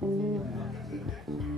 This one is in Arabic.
嗯